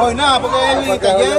Hoy nada, porque él viniste ayer.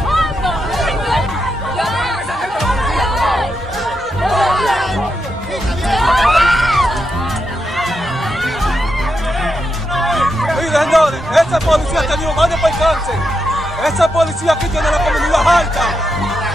Esa policía aquí tiene la comunidad alta.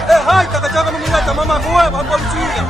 Es alta que tiene la comunidad alta, mamá nueva, policía.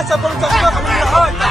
Esa policía tiene la comunidad alta.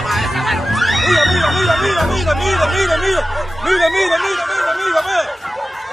Mira, mira, mira, mira, mira, mira, mira, mira, mira, mira, mira, mira, mira, ve.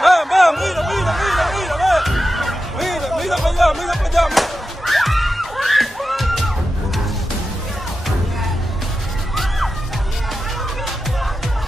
Ven, ven, mira, mira, mira, mira, ve. Mira, mira para allá, mira para allá, mira.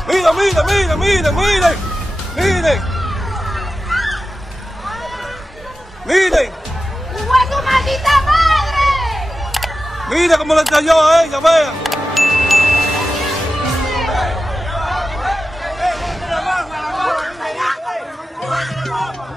Mira, mira, mira, mira, mira. Miren. Mira cómo le cayó a ella, vean.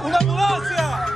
¡Una ambulancia!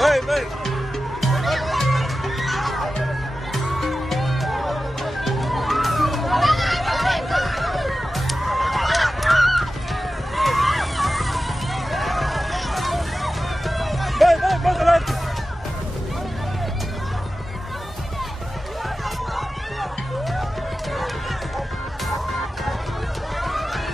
Ven, ven.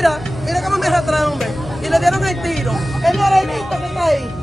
Mira, mira cómo me arrastraron, ve. Y le dieron el tiro. El morenito que está ahí.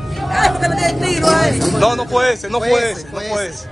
Es porque le di el tiro a él. No, no fue ese, no Fue fue ese, ese, no ese. ese.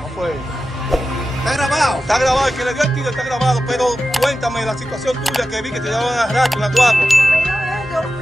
No fue ese. Está grabado. Está grabado, el que le dio el tiro está grabado, pero cuéntame la situación tuya que vi que te llevaban a rato en la guagua.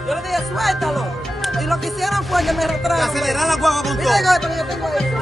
Yo le dije, suéltalo. Y lo que hicieron fue que me arrastraron. Acelerar la guagua con Mira todo. esto que yo tengo ahí.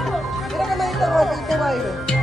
Mira que me diste golpe y tengo ahí. ve.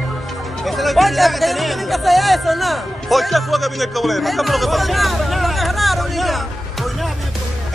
Esa es la ¿Por qué? utilidad que no tienen que tenemos. hacer eso, nada. ¿Por qué fue que vino el problema? ¿Qué fue lo que pasó?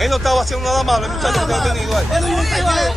Él no estaba haciendo nada malo, el muchacho que ha tenido ahí. Él vino un taller.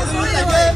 Él vino un taller.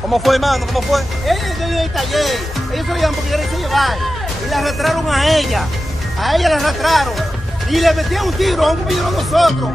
¿Cómo fue, hermano? ¿Cómo fue? Ellos vino del taller. Ellos se lo llevan porque quieren se llevar. Y la arrastraron a ella. A ella la arrastraron. Y le metían un tiro a un compañero de nosotros.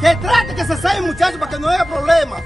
Que trate que se salga el muchacho para que no haya problemas.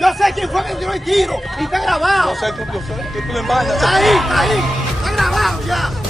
Yo sé quién fue que tiró el tiro. Y está grabado. Yo sé, tú, yo sé, que tú le embajas. Está ahí, está ahí. Está grabado ya.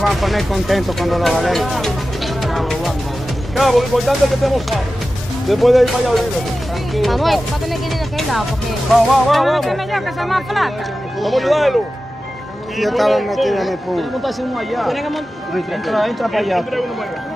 Van a poner contentos cuando lo valen. Cabo, lo importante es que estemos sanos. Después de ir para allá. Manuel, va a tener que ir de aquel lado porque... Vamos, vamos, vamos. ¿Sabes lo vamos. que soy más flaca. Vamos a ayudarlo. Yo estaba metido en el punto. Tiene que montar. Entra, entra para allá. Para allá.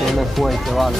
Tiene fuerte, vale.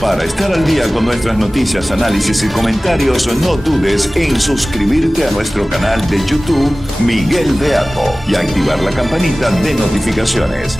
Para estar al día con nuestras noticias, análisis y comentarios, no dudes en suscribirte a nuestro canal de YouTube Miguel Beato y activar la campanita de notificaciones.